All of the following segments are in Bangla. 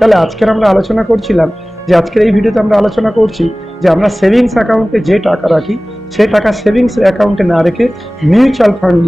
তাহলে আজকের আমরা আলোচনা করছিলাম যে আজকের এই ভিডিওতে আমরা আলোচনা করছি যে আমরা সেভিংস অ্যাকাউন্টে যে টাকা রাখি সেই টাকা সেভিংস অ্যাকাউন্টে না রেখে মিউচুয়াল ফান্ড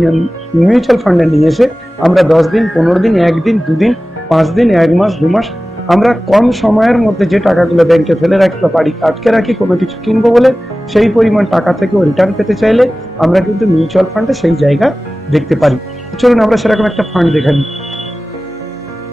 মিউচুয়াল ফান্ডে নিয়ে এসে আমরা দশ দিন, পনেরো দিন, একদিন, দুদিন, পাঁচ দিন, এক মাস, দু মাস আমরা কম সময়ের মধ্যে যে টাকাগুলো ব্যাংকে ফেলে রাখি বা বাড়ি আটকে রাখি, কোনো কিছু কিনবো বলে সেই পরিমাণ টাকা থেকেও রিটার্ন পেতে চাইলে আমরা কিন্তু মিউচুয়াল ফান্ডে সেই জায়গা দেখতে পারি। চলুন আমরা সেরকম একটা ফান্ড দেখে নিই।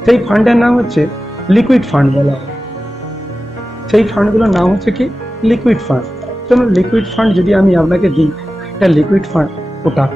সেই ফান্ডের নাম হচ্ছে লিকুইড ফান্ড বলা হয়। সেই ফান্ডগুলোর নাম হচ্ছে কি? লিকুইড ফান্ড চলুন লিকুইড ফান্ড যদি আমি আপনাকে দিই, এটা liquid fund Kotak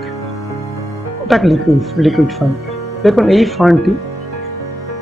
Kotak liquid liquid fund দেখুন, এই ফান্ডটি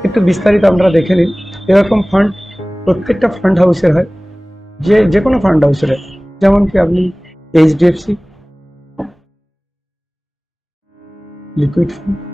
একটু বিস্তারিত আপনারা দেখে নিন। এরকম ফান্ড প্রত্যেকটা ফান্ড হাউসের হয়। যে যে কোনো ফান্ড হাউসের হয়। যেমন কি আপনি HDFC liquid fund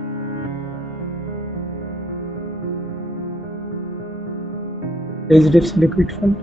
HDFC liquid fund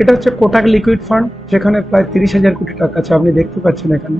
এটা হচ্ছে কোটাক লিকুইড ফান্ড যেখানে প্রায় তিরিশ হাজার কোটি টাকা আছে। আপনি দেখতে পাচ্ছেন এখানে।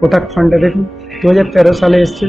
কোটাক ফান্ডে দেখুন দু হাজার তেরো সালে এসছে।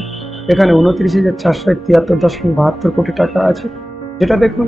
এখানে উনত্রিশ হাজার চারশো তিয়াত্তর দশমিক বাহাত্তর কোটি টাকা আছে। যেটা দেখুন,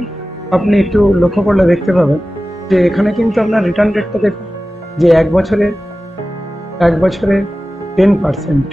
আপনি একটু লক্ষ্য করলে দেখতে পাবেন যে এখানে কিন্তু আপনার রিটার্ন রেটটা দেখুন, যে এক বছরে এক বছরে ten percent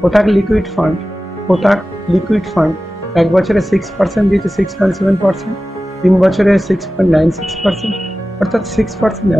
Kotak liquid fund Kotak liquid fund এক বছরে সিক্স পার্সেন্ট দিয়েছে সিক্স পয়েন্ট সেভেন পার্সেন্ট তিন বছরে six point nine six percent অর্থাৎ সিক্স পার্সেন্ট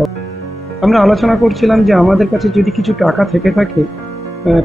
আমরা আলোচনা করছিলাম যে আমাদের কাছে যদি কিছু টাকা থেকে থাকে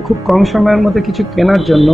খুব কম সময়ের মধ্যে কিছু কেনার জন্য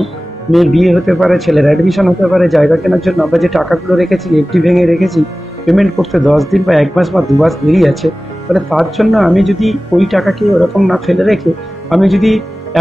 মেয়ের বিয়ে হতে পারে, ছেলের অ্যাডমিশন হতে পারে, জায়গা কেনার জন্য আমরা যে টাকাগুলো রেখেছি এফডি ভেঙে রেখেছি পেমেন্ট করতে দশ দিন বা এক মাস বা দু মাস দেরি আছে, তাহলে তার জন্য আমি যদি ওই টাকাকে ওরকম না ফেলে রেখে আমি যদি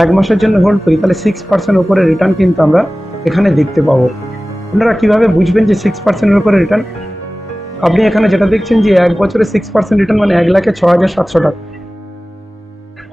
এক মাসের জন্য হোল্ড করি, তাহলে সিক্স পার্সেন্ট উপরে রিটার্ন কিন্তু আমরা এখানে দেখতে পাবো। আপনারা কীভাবে বুঝবেন যে সিক্স পার্সেন্টের উপরে রিটার্ন আপনি এখানে যেটা দেখছেন যে এক বছরে সিক্স পার্সেন্ট রিটার্ন মানে এক লাখে ছ হাজার সাতশো টাকা।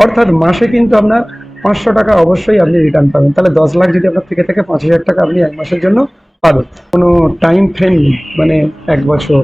অর্থাৎ মাসে কিন্তু আপনার পাঁচশো টাকা অবশ্যই আপনি রিটার্ন পাবেন। তাহলে দশ লাখ যদি আপনার থেকে থাকে, পাঁচ হাজার টাকা আপনি এক মাসের জন্য পাবেন। কোনো টাইম ফ্রেম নেই মানে এক বছর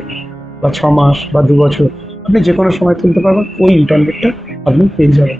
বা ছ মাস বা দু বছর। আপনি যে কোনো সময় তুলতে পারবেন, ওই রিটার্ন রেটটা আপনি পেয়ে যাবেন।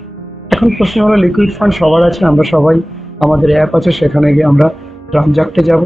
এখন প্রশ্ন হলো লিকুইড ফান্ড সবার আছে, আমরা সবাই, আমাদের অ্যাপ আছে, সেখানে গিয়ে আমরা ট্রানজাক্টে যাব।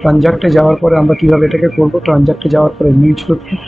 ট্রানজাক্টে যাওয়ার পরে আমরা কীভাবে এটাকে করব? ট্রানজাক্টে যাওয়ার পরে মিউচুয়াল ফান্ড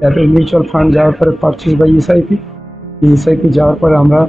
অ্যাপের মিউচুয়াল ফান্ড যাওয়ার পরে পারচেস বা ইএসআইপি ইএসআইপি যাওয়ার পরে আমরা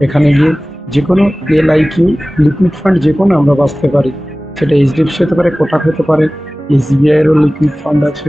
এখানে গিয়ে যে কোনো এল এলআইকিউ লিকুইড ফান্ড যে কোনো আমরা বাঁচতে পারি। সেটা এইচ এইচডিএফসি হতে পারে কোটাক হতে পারে এস এসবিআইয়েরও লিকুইড ফান্ড আছে।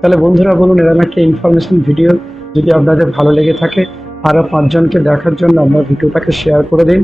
তাহলে বন্ধুরা বলুন এরকম একটা ইনফরমেশন ভিডিও যদি আপনাদের ভালো লেগে থাকে, আরও পাঁচজনকে দেখার জন্য আপনার ভিডিওটাকে শেয়ার করে দিন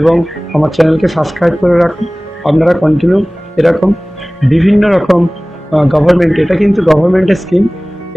এবং আমার চ্যানেলকে সাবস্ক্রাইব করে রাখুন। আপনারা কন্টিনিউ এরকম বিভিন্ন রকম গভর্নমেন্ট এটা কিন্তু গভর্নমেন্টের স্কিম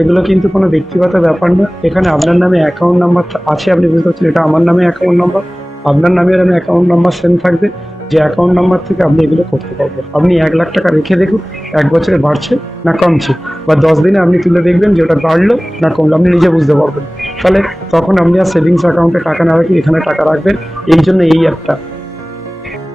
এগুলো কিন্তু কোনো ব্যক্তিগত ব্যাপার না। এখানে আপনার নামে অ্যাকাউন্ট নাম্বার আছে, আপনি বুঝতে পারছেন, এটা আমার নামে অ্যাকাউন্ট নাম্বার আপনার নামের আমি অ্যাকাউন্ট নাম্বার সেন্ড থাকবে, যে অ্যাকাউন্ট নাম্বার থেকে আপনি এগুলো করতে পারবেন। আপনি এক লাখ টাকা রেখে দেখুন, এক বছরে বাড়ছে না কমছে, বা দশ দিনে আপনি তুলে দেখবেন যে ওটা বাড়লো না কমলো, আপনি নিজে বুঝতে পারবেন। তাহলে তখন আপনি আর সেভিংস অ্যাকাউন্টে টাকা না রাখি এখানে টাকা রাখবেন, এই জন্য এই অ্যাপটা।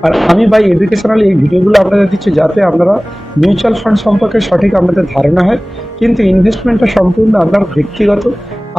আর আমি বাই এডুকেশনাল এই ভিডিওগুলো আপনাদের দিচ্ছি যাতে আপনারা মিউচুয়াল ফান্ড সম্পর্কে সঠিক আপনাদের ধারণা হয়, কিন্তু ইনভেস্টমেন্টটা সম্পূর্ণ আপনার ব্যক্তিগত।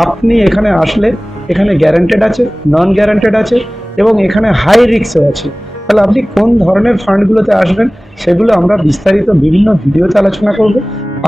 আপনি এখানে আসলে এখানে গ্যারান্টেড আছে নন গ্যারান্টেড আছে এবং এখানে হাই রিস্কও আছে। তাহলে আপনি কোন ধরনের ফান্ডগুলোতে আসবেন সেগুলো আমরা বিস্তারিত বিভিন্ন ভিডিওতে আলোচনা করব।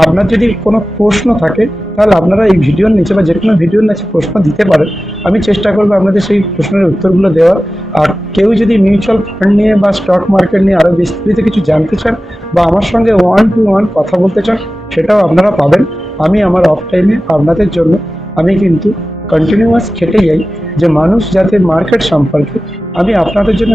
আপনার যদি কোনো প্রশ্ন থাকে, তাহলে আপনারা এই ভিডিওর নিচে বা যে কোনো ভিডিওর নিচে প্রশ্ন দিতে পারেন। আমি চেষ্টা করব আপনাদের সেই প্রশ্নের উত্তরগুলো দেওয়ার। আর কেউ যদি মিউচুয়াল ফান্ড নিয়ে বা স্টক মার্কেট নিয়ে আরও বিস্তারিত কিছু জানতে চান বা আমার সঙ্গে ওয়ান টু ওয়ান কথা বলতে চান, সেটাও আপনারা পাবেন। আমি আমার অফ টাইমে আপনাদের জন্য, আমি কিন্তু কন্টিনিউয়াস খেটে যাই যে মানুষ যাতে মার্কেট সম্পর্কে, আমি আপনাদের জন্য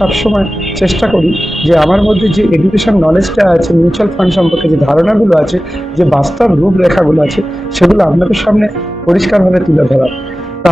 সবসময় চেষ্টা করি যে আমার মধ্যে যে এডুকেশন নলেজটা আছে মিউচুয়াল ফান্ড সম্পর্কে যে ধারণাগুলো আছে, যে বাস্তব রূপরেখাগুলো আছে, সেগুলো আপনাদের সামনে পরিষ্কারভাবে তুলে ধরা।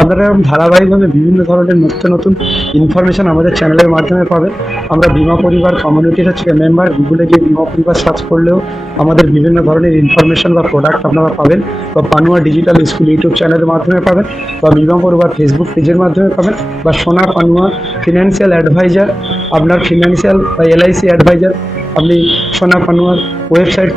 আপনারা এরকম ধারাবাহিকভাবে বিভিন্ন ধরনের নিত্য নতুন ইনফরমেশন আমাদের চ্যানেলের মাধ্যমে পাবেন। আমরা বিমা পরিবার কমিউনিটির হচ্ছে মেম্বার গুগলে গিয়ে বিমা পরিবার সার্চ করলেও আমাদের বিভিন্ন ধরনের ইনফরমেশন বা প্রোডাক্ট আপনারা পাবেন। বা পানুয়া ডিজিটাল স্কুল ইউটিউব চ্যানেলের মাধ্যমে পাবেন, বা বিমা পরিবার ফেসবুক পেজের মাধ্যমে পাবেন, বা সোনা পানুয়া ফিনান্সিয়াল অ্যাডভাইজার আপনার ফিনান্সিয়াল বা এলআইসি অ্যাডভাইজার আপনি সোনা পানুয়ার ওয়েবসাইট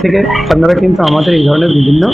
থেকে আপনারা কিন্তু আমাদের এই ধরনের বিভিন্ন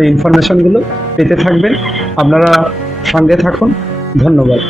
ইনফরমেশনগুলো পেতে থাকবেন। আপনারা সঙ্গে থাকুন। ধন্যবাদ।